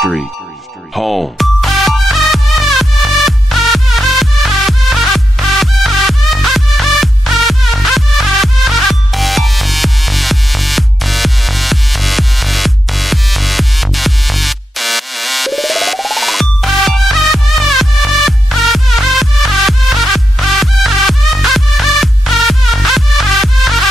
Street, home.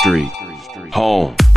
Street, home.